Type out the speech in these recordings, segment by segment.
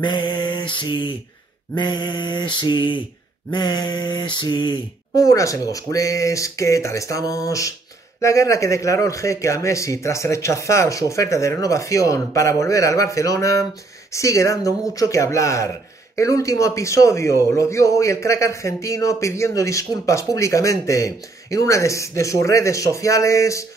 Messi, Messi, Messi. Buenas amigos culés, ¿qué tal estamos? La guerra que declaró el jeque a Messi tras rechazar su oferta de renovación para volver al Barcelona sigue dando mucho que hablar. El último episodio lo dio hoy el crack argentino pidiendo disculpas públicamente en una de, de sus redes sociales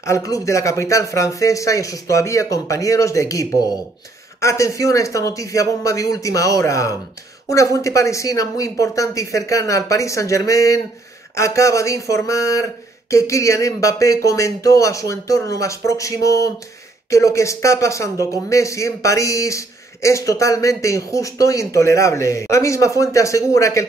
al club de la capital francesa y a sus todavía compañeros de equipo. Atención a esta noticia bomba de última hora. Una fuente parisina muy importante y cercana al Paris Saint-Germain acaba de informar que Kylian Mbappé comentó a su entorno más próximo que lo que está pasando con Messi en París es totalmente injusto e intolerable. La misma fuente asegura que el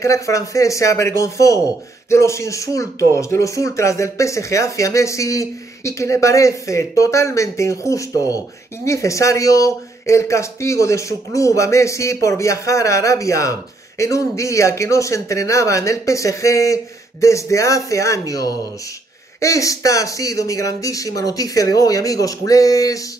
crack francés se avergonzó de los insultos de los ultras del PSG hacia Messi y que le parece totalmente injusto y necesario el castigo de su club a Messi por viajar a Arabia en un día que no se entrenaba en el PSG desde hace años. Esta ha sido mi grandísima noticia de hoy, amigos culés.